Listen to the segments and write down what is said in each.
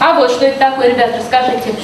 А вот что это такое, ребят, расскажите.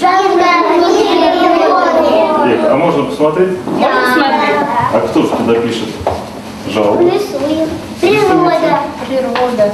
Эх, а можно посмотреть? Можно смотреть? А кто же туда пишет жалобы? Рисуем. Природа. Природа.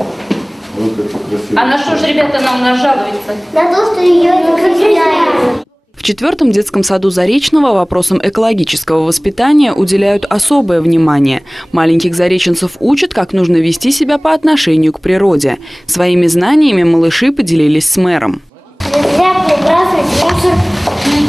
Вот как красиво. А на что же, ребята, нам нас жалуются? На то, что ее не закрепляют. В четвертом детском саду Заречного вопросам экологического воспитания уделяют особое внимание. Маленьких зареченцев учат, как нужно вести себя по отношению к природе. Своими знаниями малыши поделились с мэром. Нельзя выбрасывать мусор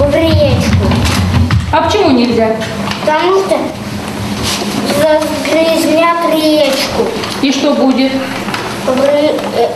в речку, А почему нельзя? потому что загрязнят речку. И что будет? Вры- э,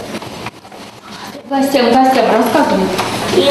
Гостям, гостям рассказывай. И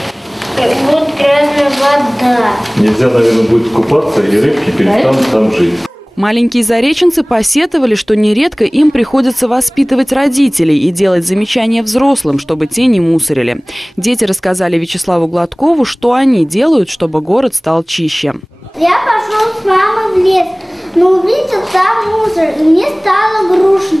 э, будет грязная вода. Нельзя, наверное, будет купаться, и рыбки перестанут там жить. Маленькие зареченцы посетовали, что нередко им приходится воспитывать родителей и делать замечания взрослым, чтобы те не мусорили. Дети рассказали Вячеславу Гладкову, что они делают, чтобы город стал чище. Я пошел с мамой в лес, но увидел там мусор, и мне стало грустно.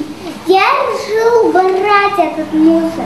Я решил убрать этот мусор.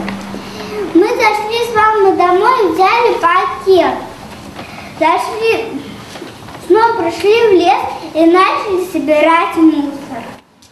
Зашли с мамой домой и взяли пакет. Зашли, снова пришли в лес и начали собирать мусор.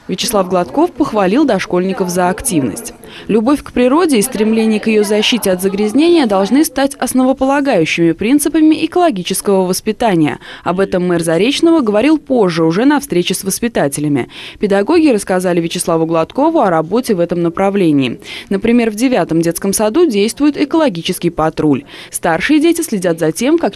Вячеслав Гладков похвалил дошкольников за активность. Любовь к природе и стремление к ее защите от загрязнения должны стать основополагающими принципами экологического воспитания. Об этом мэр Заречного говорил позже, уже на встрече с воспитателями. Педагоги рассказали Вячеславу Гладкову о работе в этом направлении. Например, в девятом детском саду действует экологический патруль. Старшие дети следят за тем, как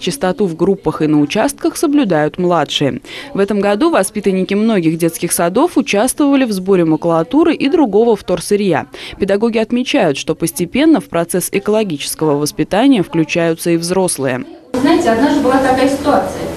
чистоту в группах и на участках соблюдают младшие. В этом году воспитанники многих детских садов участвовали в сборе макулатуры и другого вторсырья. Педагоги отмечают, что постепенно в процесс экологического воспитания включаются и взрослые. Знаете, однажды была такая ситуация.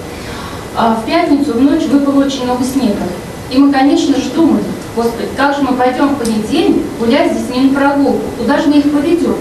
А, В пятницу в ночь выпало очень много снега. И мы, конечно же, думали, господи, как же мы пойдем в понедельник гулять с детьми на прогулку? Куда же мы их поведем?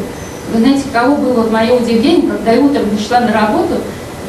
Вы знаете, каково было мое удивление, когда я утром пришла на работу,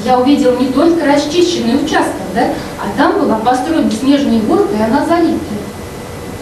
я увидела не только расчищенный участок, да, а там была построена снежная горка, и она залита.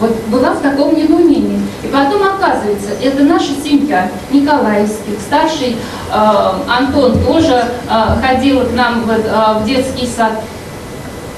Вот была в таком недоумении. И потом оказывается, это наша семья, Николаевских, старший э, Антон тоже э, ходил к нам в, э, в детский сад.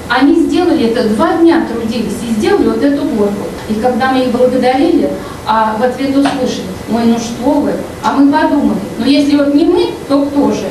Они сделали это, два дня трудились и сделали вот эту горку. И когда мы их благодарили, а в ответ услышали, ой, ну что вы, а мы подумали, ну если вот не мы, то кто же?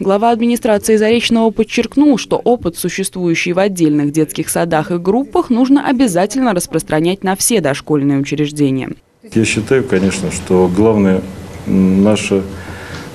Глава администрации Заречного подчеркнул, что опыт, существующий в отдельных детских садах и группах, нужно обязательно распространять на все дошкольные учреждения. Я считаю, конечно, что главная наша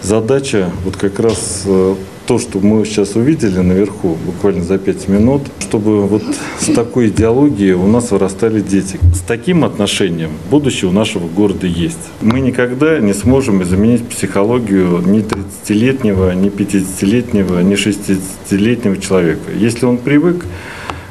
задача, вот как раз э, то, что мы сейчас увидели наверху, буквально за пять минут, чтобы вот с такой идеологией у нас вырастали дети. С таким отношением будущее у нашего города есть. Мы никогда не сможем заменить психологию ни 30-летнего, ни 50-летнего, ни 60-летнего человека. Если он привык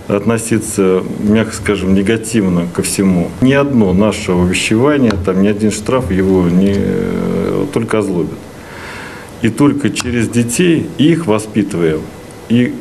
относиться, мягко скажем, негативно ко всему. Ни одно наше увещевание, там, ни один штраф его не, э, только озлобит. И только через детей, их воспитывая, и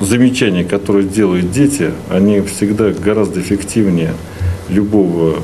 замечания, которые делают дети, они всегда гораздо эффективнее любого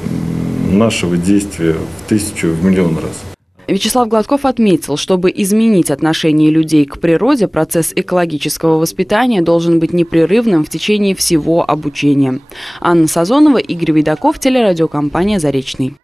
нашего действия в тысячу, в миллион раз. Вячеслав Гладков отметил, чтобы изменить отношение людей к природе, процесс экологического воспитания должен быть непрерывным в течение всего обучения. Анна Сазонова, Игорь Видаков, телерадиокомпания «Заречный».